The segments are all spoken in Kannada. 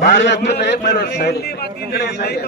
ಭಾರಿ ಅದ್ಭುತ ಏನ್ ಮಾಡೋದು ಸೈಡ್ ಈ ಕಡೆ ಸೈಡ್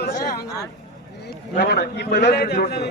ನೋಡ ಈ ಪೈಲ ನೋಡ್ತಾರೆ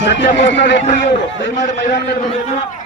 ಸತ್ಯ ಪೋಸ್ಟರ್ ಇಬ್ಬರಿಗೆ ಅವರು ದಯಮಾಡಿ ಮೈದಾನದಲ್ಲಿ ಬರಬೇಕು ಸತ್ಯ ಪೋಸ್ಟರ್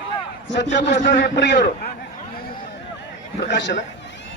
ಇಬ್ಬರಿಗೆ ಅವರು ಪ್ರಕಾಶ್ ಅಲ್ಲ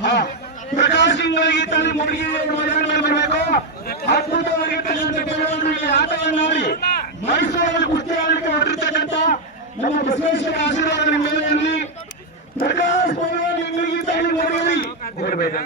ಹಾ ಪ್ರಕಾಶ್ ಸಿಂಗ್ ತಲೆ ಮುಡುಗಿ ಮೇಲೆ ಬರಬೇಕು ಅದ್ಭುತವಾಗಿರ್ತಕ್ಕಂಥ ಬೆಳವಣಿಗೆ ಆಟವನ್ನಾಡಿ ಮೈಸೂರಲ್ಲಿ ಕುಸ್ತಿ ಆಡಲಿಕ್ಕೆ ಹೊರಟಿರ್ತಕ್ಕಂಥ ನಮ್ಮ ಬಸವೇಶ್ವರ ಆಶೀರ್ವಾದ ನಿಮ್ಮ ಮೇಲೆ ಇರಲಿ ಪ್ರಕಾಶ್ ಮುಡುಗಿ ಪೌರ್ಣಮಿ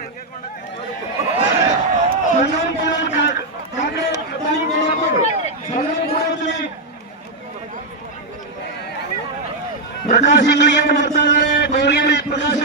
ಕಾಕ- ಕಾಕೆ ತಲೆ ಮುಡುಗು. ಸಂಗಮ್ ಪ್ರಕಾಶ್ ಇಂಗ್ಲಿಗೆ ಬರ್ತಾ ಇದ್ದಾರೆ. ಗೌರಿಯಲ್ಲಿ ಪ್ರಕಾಶ್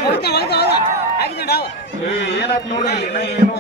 ಏ ಏನಾತ್ ನೋಡಿ ಏನು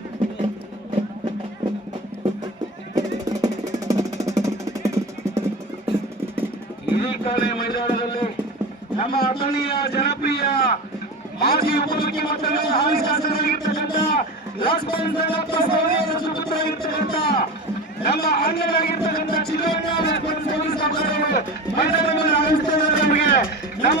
ನಮ್ಮ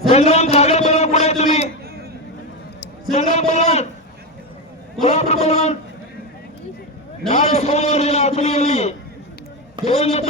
संग्राम कागड़ पवार कुडे तुम्ही संग्राम पवार कोल्हापुर पवार ನಾಳೆ ಸೋಮವಾರ ಅಥಣಿಯಲ್ಲಿ ದೇವದತ್ತ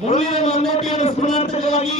ಮುರುಳಿಯ ಮಂಗೋಟಿಯವರ ಸ್ಮರಣಾರ್ಥಕವಾಗಿ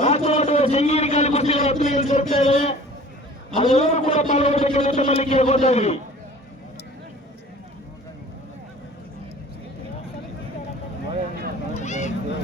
ರಾಷ್ಟ್ರಮಟ್ಟದ ಜಂಗೀರಿ ಕಾಲು ಕುಸ್ತಿಗಳ ಅಥಣಿಯಲ್ಲಿ ಜರುಗ್ತಾ ಇದೆ ಅದೆಲ್ಲರೂ ಕೂಡ ಪಾಲ್ಗೊಳ್ಳಬೇಕೆಂದು ತಮ್ಮಲ್ಲಿ ಕೇಳ್ಕೊಳ್ತಾ ಇದ್ದೀವಿ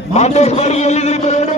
ಮಾತೇಶ್ ಬಾಡಿ ಎಲ್ಲಿದ್ದೀರಿ ಬರೋದು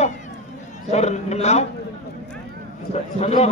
ಸರ್ ನಿಮ್ಮ ಸಂಗ್ರಾಮ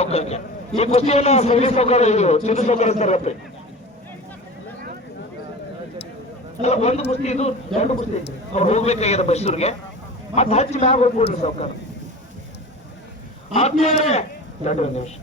ಓಕೆ ಓಕೆ. ಈ ಕುಸ್ತಿಯನ್ನ ಸವಿ ಸೌಕರ್ಯ ಇದು ಚಿತ್ರ ಸೌಕರ್ಯ ಸರ್ ಅಪ್ಪ ಅಲ್ಲ, ಒಂದು ಕುಸ್ತಿ ಇದು, ಎರಡು ಕುಸ್ತಿ ಅವ್ರು ಹೋಗ್ಬೇಕಾಗಿದೆ ಬಸ್ಸೂರ್ಗೆ. ಮತ್ತೆ ಹಚ್ಚಿ ಮ್ಯಾಗ ಹೋಗ್ಬಿಡ್ರಿ ಸೌಕರ್ಯ ಆತ್ಮೀಯರೇ, ಎರಡು ನಿಮಿಷ.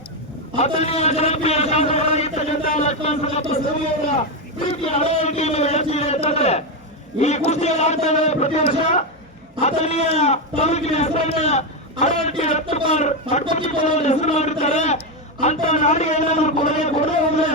ಅಥಣಿಯ ಜನಪ್ರಿಯ ಶಾಸಕರಾಗಿರ್ತಕ್ಕಂಥ ಲಕ್ಷ್ಮಣ ಸಂಗಪ್ಪ ಸವಿಯವರ ಪ್ರೀತಿ ಅಳವಡಿಕೆ ಮೇಲೆ ಹೆಚ್ಚಿದೆ ಅಂತಂದ್ರೆ ಈ ಕುಸ್ತಿಯಲ್ಲಿ ಆಡ್ತಾ ಇದ್ದಾರೆ ಪ್ರತಿ ವರ್ಷ. ಅತನಿಯ ತಾಲೂಕಿನ ಹೆಸರನ್ನ ಅಡವಟ್ಟಿ ಪಟ್ಪತಿ ಕೊಡೋರು ಹೆಸರು ಮಾಡಿರ್ತಾರೆ. ಅಂತ ನಾಡಿಗೆ ಏನಾದ್ರು ಕೊಡದೆ ಕೊಡದೆ ಹೋದ್ರೆ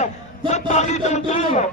ತಪ್ಪಾಗಿತ್ತು ಅಂತ ತಿಳಿದು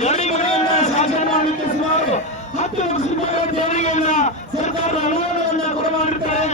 ಗಡಿ ಮನೆಯನ್ನ ಶಾಸನ ಮಾಡಲಿಕ್ಕೆ ಸುಮಾರು ಹತ್ತು ಲಕ್ಷ ರೂಪಾಯಿ ದೇಣಿಗೆಯನ್ನ ಸರ್ಕಾರದ ಅನುದಾನವನ್ನ ಕೊಡ ಮಾಡಿರ್ತಾರೆ.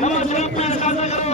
ನಮ್ಮ ಜನಪ್ರಿಯ ಶಾಸಕರು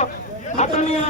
ಅಥಣಿಯ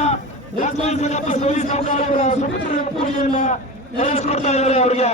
ಲಕ್ಷ್ಮಣ ಸಿದ್ದಪ್ಪ ಸವಿ ಸಾವುಕಾರ ಅವರ ಸುಪುತ್ರ ಪೂಜೆಯನ್ನ ನೆರವೇರಿಸ್ಕೊಡ್ತಾ ಇದ್ದಾರೆ ಅವರಿಗೆ.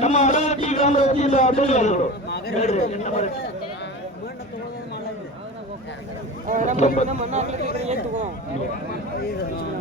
ನಮ್ಮ ಹಡಹಟ್ಟಿ ಗ್ರಾಮದ ವತಿಯಿಂದ ಮಾಡಿ?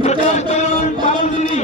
ಪ್ರಕಾಶ್ ಪೈಲ್ವಾನ್ ಪಾವನದಿನ್ನಿ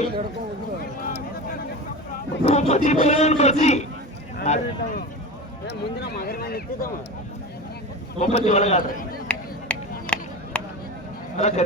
ಭೂಪತಿ ನಿಂತಿದ್ದವ ಒಂಬತ್ತಿ ಒಳಗಾಡ್ರಿ ಅದಕ್ಕೆ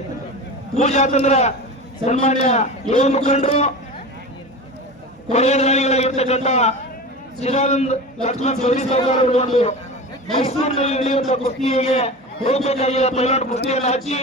ಪೂಜಾ ಅಂತಂದ್ರ ಸನ್ಮಾನ್ಯ ಯುವ ಮುಖಂಡರು ಕೊನೆಯದಾಗಿರ್ತಕ್ಕಂಥ ಶ್ರೀರಾನಂದ್ ಲಕ್ಷ್ಮಣ್ ಸೌದಿ ಸಾವುಕಾರ ಒಂದು ಮೈಸೂರಿನಲ್ಲಿ ನಡೆಯುವಂತಹ ಕುಸ್ತಿಗೆ ಹೋಗ್ಬೇಕಾಗಿರೋ ಪೈಲಾಟ್ ಕುಸ್ತಿಯನ್ನು ಹಚ್ಚಿ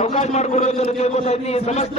ಅವಕಾಶ ಮಾಡಿಕೊಡಬೇಕೆಂದು ಕೇಳ್ಕೊತಾ ಇದ್ದೀನಿ. ಸಮಸ್ತ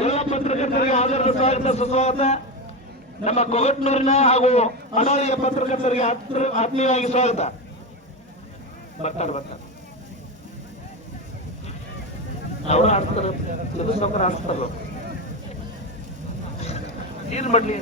ಎಲ್ಲ ಪತ್ರಕರ್ತರಿಗೆ ಆಧಾರದ ಸ್ವಾಗತ, ಸುಸ್ವಾಗತ. ನಮ್ಮ ಕೊಗಟ್ನೂರಿನ ಹಾಗೂ ಅನಾಲಿಯ ಪತ್ರಕರ್ತರಿಗೆ ಆತ್ಮೀಯವಾಗಿ ಸ್ವಾಗತ. ಬರ್ತಾರೆ ಬರ್ತಾರೆ. ಅವರು ಆಡ್ತಾರೆ ಸ್ವಲ್ಪ ಆಡ್ತಾರ ಏನ್ ಮಾಡ್ಲಿ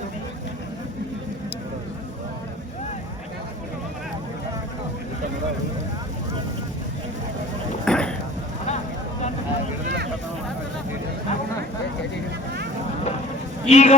ಈಗ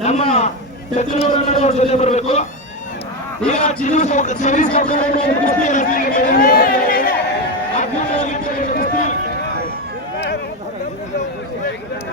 ನಮ್ಮ ಚಂದ್ರವರ ಜೊತೆ ಬರಬೇಕು ಈಗ ಚಿರು ಸರಿ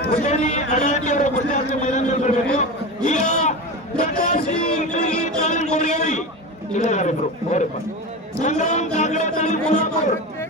ಹುಸೇನಿ ಅಡಾಟಿಯವರ ಕುಸ್ತಿ ಬರಬೇಕು ಈಗ ಪ್ರಕಾಶ್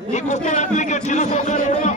ಈ ಕುಸ್ತಿ ಹಾಕ್ಲಿಕ್ಕೆ ಚಿರು ಸೌಕರ್ಯಗಳು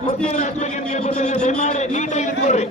ಕುಸ್ತಿಯನ್ನು ಹಾಕ್ಲಿಕ್ಕೆ ಗೊತ್ತಿಲ್ಲ ದಯಮಾಡಿ ನೀಟಾಗಿ ಇಟ್ಕೊಳ್ರಿ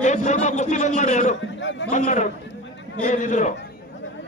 ಏ, ಸ್ವಲ್ಪ ಕುಸ್ತಿ ಬಂದ್ ಮಾಡಿ ಎರಡು ಬಂದ್ ಮಾಡ್ರು ಏನಿದ್ರು.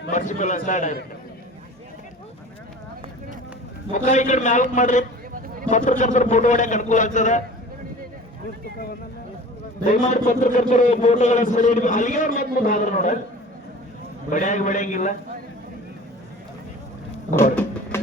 ಮರ್ಸಿಬಲ್ ಸ್ಟಾರ್ಟ್ ಮುಖ ಈ ಕಡೆ ಮ್ಯಾಲಕ್ ಮಾಡ್ರಿ. ಪತ್ರಕರ್ತರ ಫೋಟೋ ಹೊಡ್ಯಕ್ ಅನುಕೂಲ ಆಗ್ತದೆ. ದಯಮಾಡಿ ಪತ್ರಕರ್ತರು ಬೋರ್ಡ್ಗಳ ಸರಿ ಅಲ್ಲಿಗೆ ಅವ್ರು ಮತ್ತೆ ಮುಂದೆ ಆದ್ರ ನೋಡ ಬೆಳೆಯಾಗಿ ಬೆಳೆಯಂಗಿಲ್ಲ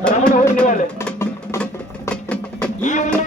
ರಮಣ ಹೋಗಿ ಈ ಒಂದು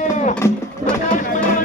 ಪ್ರಕಾಶ್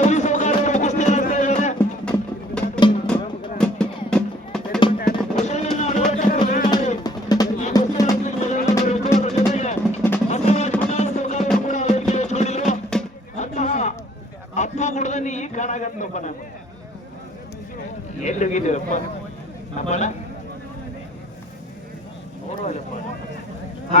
ಹಾ,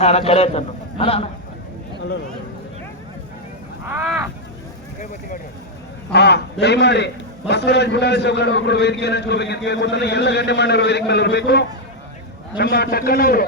ಅಣ್ಣ, ಕರೆ ತನ್ನು ಅಣ್ಣ. ಹಾ, ದಯಮಾಡಿ ಬಸವರಾಜ್ ಸೌಕರ್ಯ ಮಕ್ಕಳು ವೇದಿಕೆಯನ್ನು ಕೇಳ್ಕೊತಾನೆ ಎಲ್ಲ ಗಂಟೆ ಮಾಡಿರೋ ವೇದಿಕೆ ಮೇಲೆ ಇರಬೇಕು. ನಮ್ಮ ಚಕ್ಕಣ್ಣವರು,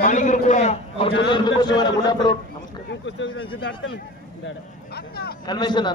ಮಾಲೀಕರು ಕೂಡ ಅವ್ರ ಜೊತೆ ಇರ್ಬೇಕು ಶಿವನ ನಮಸ್ಕಾರ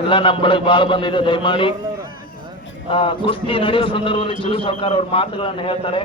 ಎಲ್ಲ ನಮ್ಮ ಬಳಿಗೆ ಬಾಳ ಬಂದಿದೆ ದಯಮಾಡಿ. ಆ, ಕುಸ್ತಿ ನಡೆಯುವ ಸಂದರ್ಭದಲ್ಲಿ ಚಿಲು ಸರ್ಕಾರ ಅವ್ರ ಮಾತುಗಳನ್ನು ಹೇಳ್ತಾರೆ.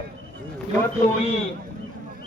ಇವತ್ತು ಈ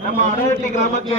ನಮ್ಮ ಅಡಹಟ್ಟಿ ಗ್ರಾಮಕ್ಕೆ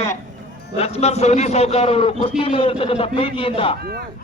ಲಕ್ಷ್ಮಣ್ ಸೌದಿ ಸರ್ಕಾರ ಅವರು ಕುಸ್ತಿ ಇರ್ತಕ್ಕಂಥ ಪ್ರೀತಿಯಿಂದ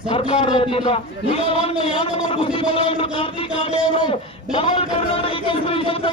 ಸರ್ಕಾರದ ವತಿಯಿಂದ ಈಗ ಒಂದು ಎರಡು ಮೂರು ಕುಸ್ತಿ ಬಲವನ್ನು ಕಾರ್ತಿಕ್ ಆಡೆ ಅವರು ಡಬಲ್ ಕರ್ನಾಟಕ ಕೆಲಸ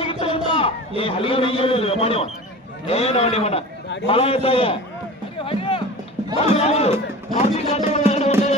ಇರ್ತಕ್ಕಂಥ ಏ ಹಲಿಗೆ ಮಾಡಿವ ಮಾಡಿ ನಿಮ್ಮನ್ನ మలవెత్తయ్య కాఫీ కట్టే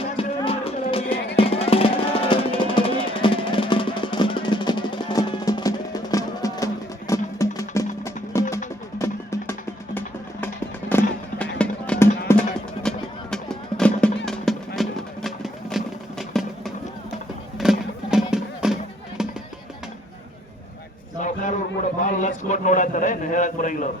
ನೋಡತ್ತಾರೆ ಹೇಳಕ್ ಬರಂಗಿಲ್ಲ ಅವರು.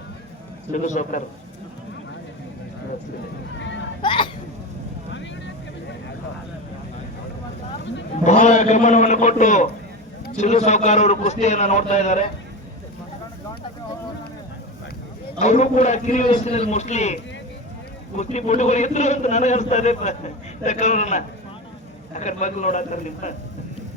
ಸೌಕರ್ ಬಹಳ ಗಮನವನ್ನು ಕೊಟ್ಟು ಸಿದ್ದು ಸಾವುಕಾರ ಅವರು ಕುಸ್ತಿಯನ್ನ ನೋಡ್ತಾ ಇದ್ದಾರೆ. ಅವರು ಕೂಡ ಕಿರಿ ವಯಸ್ಸಿನಲ್ಲಿ ಮೋಸ್ಟ್ಲಿ ಕುಸ್ತಿ ಪುಟ್ಟುಗಳು ಇದ್ರು ಅಂತ ನನಗೆ ಅನಿಸ್ತಾ ಇದೆ ಯಾಕಂದ್ರೆ ಆ ಕಡೆ ನೋಡತ್ತಾರ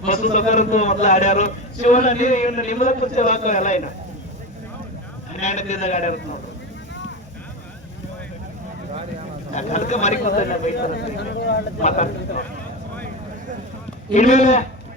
ನಿಮ್ಮ ಬಸ್ಸು ಮೊದ್ಲ ಆಡ್ಯಾರು. ಶಿವನ ನೀರು ಇವನ್ನ ನಿಮ್ಮದ ಕುರ್ಚಿ ಹಾಕೋ ಎಲ್ಲ ಇನ್ನ. ಹನ್ನೆರಡು ದಿನದಾಗ ಆಡ್ಯಾರ ನೋಡ್ರಿ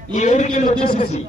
ಈ ವೇದಿಕೆಯನ್ನು ಉದ್ದೇಶಿಸಿ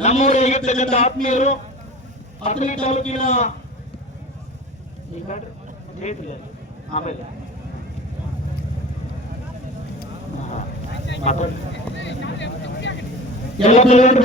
ನಮ್ಮವರು ಹೇಗಿರ್ತಕ್ಕಂಥ ಆತ್ಮೀಯರು ಹತ್ತನೇ ತಾಲೂಕಿನ. ಆಮೇಲೆ. ಎಲ್ಲ ಪ್ಲೇಯರ್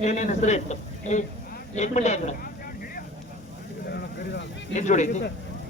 ಏನೇನು ಹೆಸರು ಇತ್ತು ಏ ಏಕ್ ಬಿಡಿ ಆ ಕಡೆ ನಿನ್ ಜೋಡಿ ಐತಿ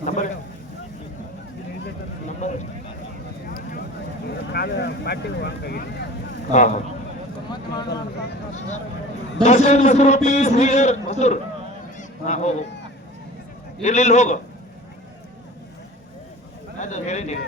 ನಂಬರ್ ನಂಬರ್ ದರ್ಶನ್ ಹಾ ಹೋಗು. ಇಲ್ಲಿ ಹೋಗು. ಅದು ಹೇಳಿದ್ದೀವಿ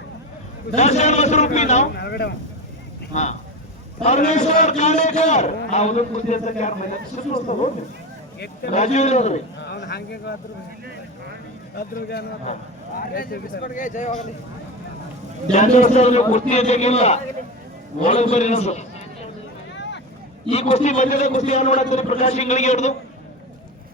ದರ್ಶನ್ ಮಸೂರಪ್ಪಿ ನಾವು. ಹಾ. ಪರಮೇಶ್ವರ್ ಕಾಲೇಕರ್ ಆ ಒಂದೊಂದು ಕುಸ್ತಿ ಅಂತ ಯಾರು ರಾಜೀವ್ ಅವ್ರಿ ಜಾನೋತ್ಸವದಲ್ಲಿ ಕುಸ್ತಿ ಇದ್ದಂಗಿಲ್ಲ ಒಳಗ್ ಅನ್ನೋದು. ಈ ಕುಸ್ತಿ ಬಂದಿದೆ ಕುಸ್ತಿ ಯಾರು ನೋಡತ್ತೀರಿ? ಪ್ರಕಾಶ್ ತಿಂಗಳಿಗೆ ಹಿಡಿದು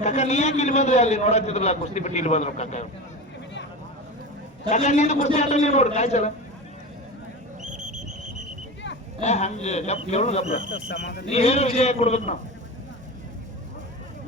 ಕಕ್ಕ ನೀ ಯಾಕೆ ಇಲ್ಲಿ ಬಂದ್ರೆ? ಅಲ್ಲಿ ನೋಡತ್ತಿದ್ರಲ್ಲ ಕುಸ್ತಿ ಬಿಟ್ಟು ಇಲ್ಲಿ ಬಂದ್ರು ಕಕ್ಕ ಕಾಕ ನಿಂದು ಕುಸ್ತಿ ಆಟ ನೀನು ನೋಡ್ರಿ ಗಪ್ ನೀ ಏನು ವಿಜಯ ಕೊಡ್ಬೇಕು ನಾವು.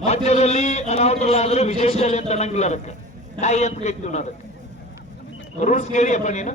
ಮಧ್ಯದಲ್ಲಿ ಅನಾಹುತಗಳಾದ್ರೆ ವಿಶೇಷ ಅಂತ ಅನ್ನಂಗಿಲ್ಲ ಅದಕ್ಕೆ. ತಾಯಿ ಅಂತ ಕೈತೀವಿ ನಾವು ಅದಕ್ಕೆ. ರೂಲ್ಸ್ ಕೇಳಿಯಪ್ಪ ನೀನು.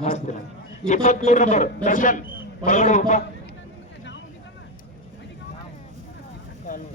ಹಾಸ್ತೀನಿ ಇಪ್ಪತ್ಮೂರು ನಂಬರ್ ದರ್ಶನ್ ಒಳಗಡೆ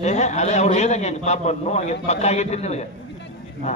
ಏ ಅದೇ ಅವ್ರು ಹೇಳ್ದಂಗೆ ಪಾಪ ನೋವಾಗಿ ಪಕ್ಕ ಆಗೈತಿ ನಿನಗೆ. ಹಾ.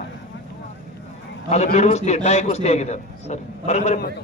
ಅದು ಬಿಡುಸ್ತಿ ತಾಯಿ ಕುಸ್ತಿ ಆಗಿದೆ. ಸರಿ ಬರ್ರಿ ಬರೀ.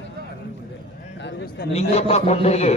ನಿಂಗಪ್ಪ ಕೊಂಡರಿಗೆ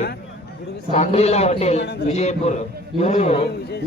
ಸಾಂಗ್ರೀಲಾ ಹೋಟೆಲ್, ವಿಜಯಪುರ. ಇವರು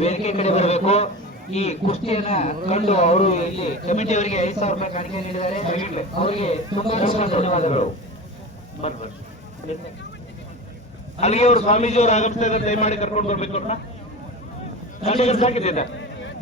ವೇದಿಕೆ ಕಡೆ ಬರಬೇಕು. ಈ ಕುಸ್ತಿಯನ್ನ ಕಂಡು ಅವರು ಇಲ್ಲಿ ಕಮಿಟಿ ಅವರಿಗೆ ಐದು ಸಾವಿರ ರೂಪಾಯಿ ಕಾಣಿಕೆ ನೀಡಿದ್ದಾರೆ. ಅವರಿಗೆ ತುಂಬಾ ಧನ್ಯವಾದಗಳು. ಅಲ್ಲಿಗೆ ಅವರು ಸ್ವಾಮೀಜಿ ಅವರು ಆಗಮಿಸ್ತಾ ಇದ್ದಾರೆ ದಯಮಾಡಿ ಕರ್ಕೊಂಡು ಬರ್ಬೇಕು ಅವ್ರನ್ನ ಸಾಕಿದ್ದೆ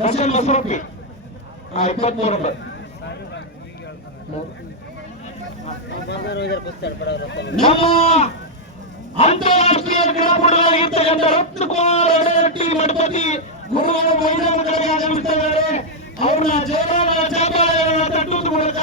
ದರ್ಶನ್ ನಂಬರ್ ನಮ್ಮ ಅಂತಾರಾಷ್ಟ್ರೀಯ ಕ್ರೀಡಾಪಟುಗಳಾಗಿರ್ತಕ್ಕಂಥ ರತ್ನಕುಮಾರ್ ಅಡಗಟ್ಟಿ ಮಠಪತಿ ಗುರು ಮೈದಾನ ಆಗಮಿಸಿದ್ದಾರೆ. ಅವ್ರನ್ನ ಜಯಮಾನ ಚಾಪಾಳೆಗಳನ್ನ ತಟ್ಟುವುದು ಮೂಲಕ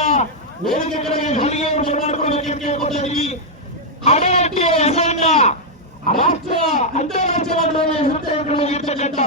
ವೇದಿಕೆ ಕಡೆಗೆ ಹಲಿಗೆ ಅವರು ಬರಮಾಡ್ಕೊಳ್ಬೇಕಂತ ಕೇಳ್ಕೊತಾ ಇದೀವಿ. ಅಡಗಟ್ಟಿ ಹೆಸರನ್ನ ರಾಷ್ಟ್ರ ಅಂತಾರಾಷ್ಟ್ರೀಯ ಮಟ್ಟದಲ್ಲಿ ಹೆಸರುಗಳಿರ್ತಕ್ಕಂಥ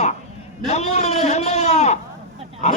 ನಮ್ಮೂರಿನ ಹೆಮ್ಮೆಯ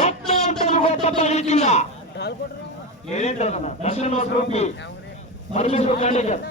ರತ್ನ ಅಂತ ಗೊತ್ತಾಗಲಿಕ್ಕಿಲ್ಲ ದರ್ಶನ ಸ್ವರೂಪಿ ಪರಮೇಶ್ವರ ಕಾಂಡೇಕರ್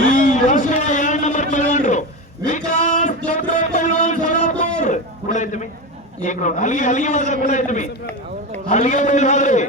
ಈ ವರ್ಷ ಎರಡು ನಂಬರ್ ಪಲ್ವಾನ್ರು ವಿಕಾಸ್ ದೊಡ್ಡ ಪಲ್ವಾನ್ ಸೋಲಾಪುರ್. ಕೂಡ ಇದ್ದೀವಿ ಈಗ ಅಲ್ಲಿಗೆ ಅಲ್ಲಿಗೆ ಹೋದ್ರೆ ಕೂಡ ಇದ್ದೀವಿ ಅಲ್ಲಿಗೆ ಬಂದು ಹೋದ್ರಿ?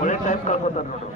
ಒಳ್ಳೆ ಟೈಮ್ ಕಳ್ಕೊತಾರ ನೋಡ್ರು.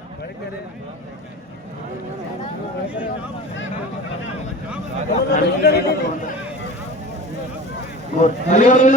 ಅವರು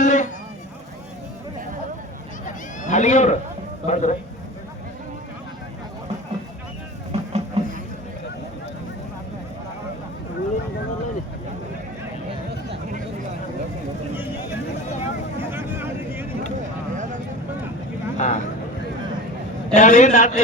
ಬಂದ್ರೆ?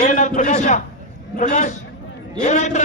ಏನ ಪ್ರದೇಶ ಪ್ರಕಾಶ್? ಏನಾಯ್ತು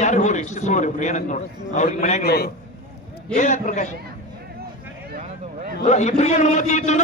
ಯಾರು ಹೋಗ್ರಿ ಹೋಗ್ರಿ ಪ್ರಕಾಶ?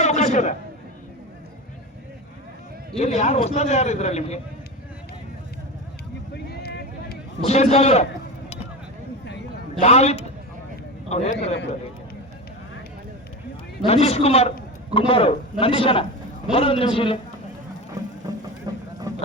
ಅವಕಾಶ ಅದ ಇಲ್ಲಿ ಯಾರು ಯಾರು ಇದ್ರ ನಿಮ್ಗೆ? ನಂದೀಶ್ ಕುಮಾರ್. ಕುಮಾರ್ ನಂದೀಶ್ ಅಣ್ಣ. ಬರೋದು ನಿಮಿಷ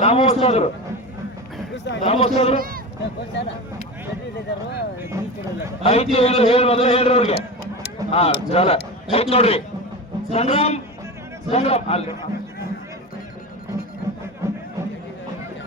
ರಾಮೋತ್ಸವರು ರಾಮೋತ್ಸವರು ಐತಿ ಹೇಳು ಹೇಳು ಮೊದಲು ಹೇಳ್ರಿ ಅವ್ರಿಗೆ ಹಾ ಜಲ ಐತ್ ನೋಡ್ರಿ ಸಂಗ್ರಾಮ್ ಸಂಗ್ರಾಮ್ ಅಲ್ಲಿ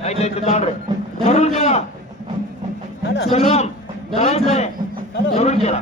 ಐತ್ ಐತಿ ನೋಡ್ರಿ ತರುಣ್ ಜನ ಸಂಗ್ರಾಮ್ ದಳಾಸೆ ತರುಣ್ ಜನ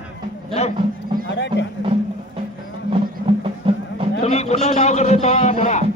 तुम्ही कुठला नाव करतो म्हणा ಈಗಲೇ